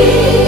see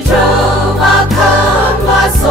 drove our canvas.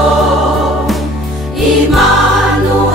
Immanuel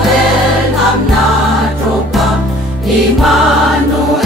Namnatropa, Immanuel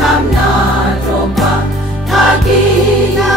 Namnatropa, Tagia